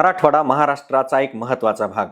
मराठवाडा महाराष्ट्राचा एक महत्त्वाचा भाग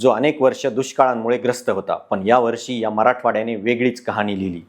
जो अनेक वर्ष दुष्काळांमुळे ग्रस्त होता पण यावर्षी या मराठवाड्याने वेगळीच कहाणी लिहिली.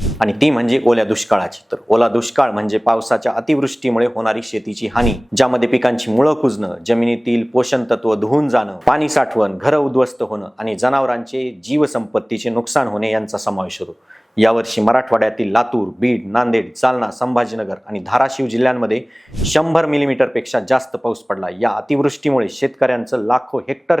आणि ती म्हणजे ओल्या दुष्काळाची. तर ओला दुष्काळ म्हणजे पावसाच्या अतिवृष्टीमुळे होणारी शेतीची हानी ज्यामध्ये पिकांची मुळं कुजणं जमिनीतील पोषण तत्व धुवून जाणं पाणी साठवण घरं उद्ध्वस्त होणं आणि जनावरांचे जीवसंपत्तीचे नुकसान होणे यांचा समावेश होतो. यावर्षी मराठवाड्यातील लातूर बीड नांदेड जालना संभाजीनगर आणि धाराशिव जिल्ह्यांमध्ये शंभर मिलीमीटरपेक्षा जास्त पाऊस पडला. या अतिवृष्टीमुळे शेतकऱ्यांचं लाखो हेक्टर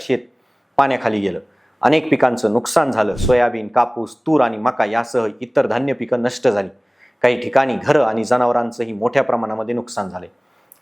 शेत पाण्याखाली गेलं. अनेक पिकांचं नुकसान झालं. सोयाबीन कापूस तूर आणि मका यासह इतर धान्य पिकं नष्ट झाली. काही ठिकाणी घरं आणि जनावरांचंही मोठ्या प्रमाणामध्ये नुकसान झाले.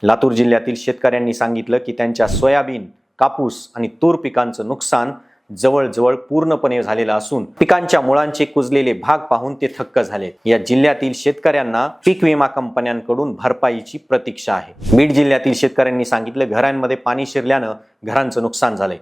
लातूर जिल्ह्यातील शेतकऱ्यांनी सांगितलं की त्यांच्या सोयाबीन कापूस आणि तूर पिकांचं नुकसान जवळजवळ पूर्णपणे झालेला असून पिकांच्या मुळांचे कुजलेले भाग पाहून ते थक्क झाले. या जिल्ह्यातील शेतकऱ्यांना पीक विमा कंपन्यांकडून भरपाईची प्रतीक्षा आहे. बीड जिल्ह्यातील शेतकऱ्यांनी सांगितलं घरांमध्ये पाणी शिरल्यानं घरांचं नुकसान झालंय.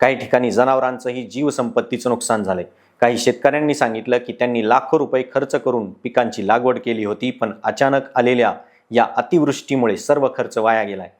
काही ठिकाणी जनावरांचंही जीवसंपत्तीचं नुकसान झालंय. काही शेतकऱ्यांनी सांगितलं की त्यांनी लाखो रुपये खर्च करून पिकांची लागवड केली होती पण अचानक आलेल्या या अतिवृष्टीमुळे सर्व खर्च वाया गेलाय.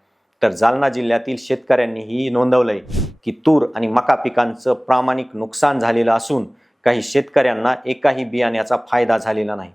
तर जालना जिल्ह्यातील शेतकऱ्यांनीही नोंदवलंय की तूर आणि मका पिकांचं प्रामाणिक नुकसान झालेलं असून काही शेतकऱ्यांना एकाही बियाण्याचा फायदा झालेला नाही.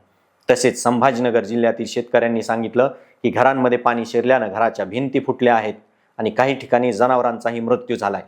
तसेच संभाजीनगर जिल्ह्यातील शेतकऱ्यांनी सांगितलं की घरांमध्ये पाणी शिरल्यानं घराच्या भिंती फुटल्या आहेत आणि काही ठिकाणी जनावरांचाही मृत्यू झालाय.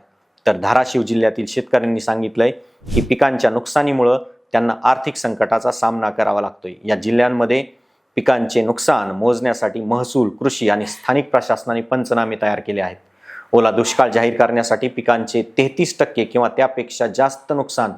तर धाराशिव जिल्ह्यातील शेतकऱ्यांनी सांगितलंय की पिकांच्या नुकसानीमुळं त्यांना आर्थिक संकटाचा सामना करावा लागतोय. या जिल्ह्यांमध्ये पिकांचे नुकसान मोजण्यासाठी महसूल कृषी आणि स्थानिक प्रशासनाने पंचनामे तयार केले आहेत. ओला दुष्काळ जाहीर करण्यासाठी पिकांचे तेहतीस टक्के किंवा त्यापेक्षा जास्त नुकसान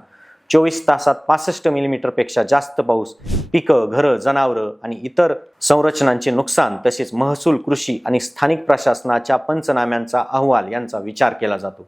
चोवीस तासात पासष्ट मिलीमीटरपेक्षा जास्त पाऊस पिकं घरं जनावरं आणि इतर संरचनांचे नुकसान तसेच महसूल कृषी आणि स्थानिक प्रशासनाच्या पंचनाम्यांचा अहवाल यांचा विचार केला जातो.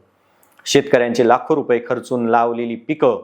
शेतकऱ्यांचे लाखो रुपये खर्चून लावलेली पिकं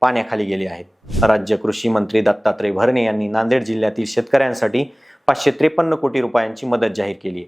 पाण्याखाली गेली आहेत. राज्य कृषी मंत्री दत्तात्रय भरणे यांनी नांदेड जिल्ह्यातील शेतकऱ्यांसाठी पाचशे त्रेपन्न कोटी रुपयांची मदत जाहीर केली आहे.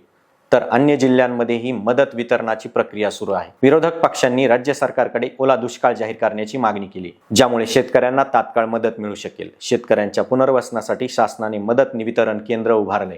तर अन्य जिल्ह्यांमध्येही मदत वितरणाची प्रक्रिया सुरू आहे. विरोधक पक्षांनी राज्य सरकारकडे ओला दुष्काळ जाहीर करण्याची मागणी केली. ज्यामुळे शेतकऱ्यांना तात्काळ मदत मिळू शकेल. शेतकऱ्यांच्या पुनर्वसनासाठी शासनाने मदत वितरण केंद्र उभारले.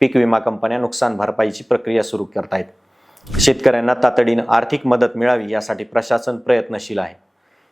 पीक विमा कंपन्या नुकसान भरपाईची प्रक्रिया सुरू करतायत. शेतकऱ्यांना तातडीनं आर्थिक मदत मिळावी यासाठी प्रशासन प्रयत्नशील आहे.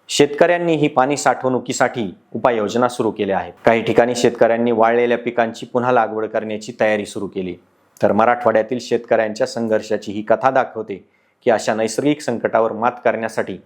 शेतकऱ्यांनीही पाणी साठवणुकीसाठी उपाययोजना सुरू केल्या आहेत. काही ठिकाणी शेतकऱ्यांनी वाळलेल्या पिकांची पुन्हा लागवड करण्याची तयारी सुरू केली. तर मराठवाड्यातील शेतकऱ्यांच्या संघर्षाची ही कथा दाखवते की अशा नैसर्गिक संकटावर मात करण्यासाठी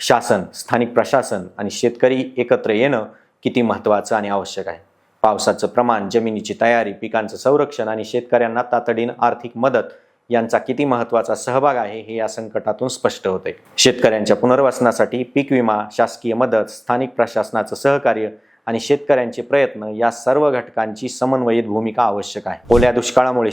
शासन स्थानिक प्रशासन आणि शेतकरी एकत्र येणं किती महत्त्वाचं आणि आवश्यक आहे. पावसाचं प्रमाण जमिनीची तयारी पिकांचं संरक्षण आणि शेतकऱ्यांना तातडीनं आर्थिक मदत यांचा किती महत्त्वाचा सहभाग आहे हे या संकटातून स्पष्ट होते. शेतकऱ्यांच्या पुनर्वसनासाठी पीक विमा शासकीय मदत स्थानिक प्रशासनाचं सहकार्य आणि शेतकऱ्यांचे प्रयत्न या सर्व घटकांची समन्वयित भूमिका आवश्यक आहे. ओल्या दुष्काळामुळे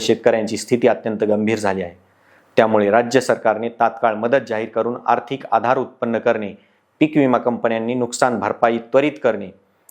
शेतकऱ्यांची स्थिती अत्यंत गंभीर झाली आहे. त्यामुळे राज्य सरकारने तात्काळ मदत जाहीर करून आर्थिक आधार उत्पन्न करणे पीक विमा कंपन्यांनी नुकसान भरपाई त्वरित करणे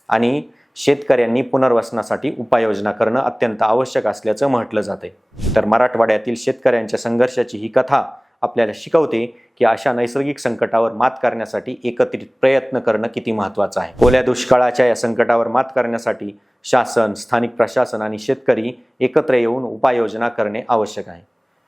आणि शेतकऱ्यांनी पुनर्वसनासाठी उपाययोजना करणं अत्यंत आवश्यक असल्याचं म्हटलं जाते तर मराठवाड्यातील शेतकऱ्यांच्या संघर्षाची ही कथा आपल्याला शिकवते की अशा नैसर्गिक संकटावर मात करण्यासाठी एकत्रित प्रयत्न करणं किती महत्त्वाचं आहे. ओल्या दुष्काळाच्या या संकटावर मात करण्यासाठी शासन स्थानिक प्रशासन आणि शेतकरी एकत्र येऊन उपाययोजना करणे आवश्यक आहे.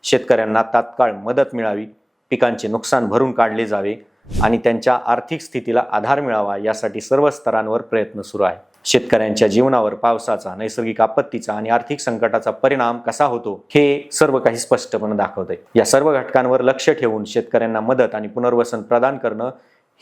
शेतकऱ्यांना तात्काळ मदत मिळावी पिकांचे नुकसान भरून काढले जावे आणि त्यांच्या आर्थिक स्थितीला आधार मिळावा यासाठी सर्व स्तरांवर प्रयत्न सुरू आहे शेतकऱ्यांच्या जीवनावर पावसाचा नैसर्गिक आपत्तीचा आणि आर्थिक संकटाचा परिणाम कसा होतो हे सर्व काही स्पष्टपणे दाखवते या सर्व घटकांवर लक्ष ठेवून शेतकऱ्यांना मदत आणि पुनर्वसन प्रदान करणं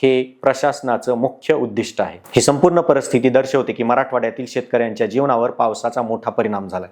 हे प्रशासनाचं मुख्य उद्दिष्ट आहे. ही संपूर्ण परिस्थिती दर्शवते की मराठवाड्यातील शेतकऱ्यांच्या जीवनावर पावसाचा मोठा परिणाम झाला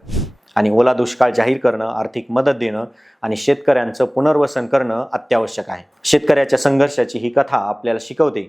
आणि ओला दुष्काळ जाहीर करणं आर्थिक मदत देणं आणि शेतकऱ्यांचं पुनर्वसन करणं अत्यावश्यक आहे. शेतकऱ्याच्या संघर्षाची ही कथा आपल्याला शिकवते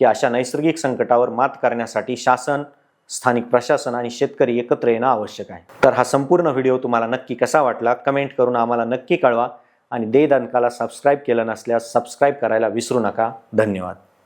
की अशा नैसर्गिक संकटावर मात करण्यासाठी शासन स्थानिक प्रशासन आणि शेतकरी एकत्र येणं आवश्यक आहे. तर हा संपूर्ण व्हिडिओ तुम्हाला नक्की कसा वाटला कमेंट करून आम्हाला नक्की कळवा आणि देदानकाला सबस्क्राईब केलं नसल्यास सबस्क्राईब करायला विसरू नका. धन्यवाद.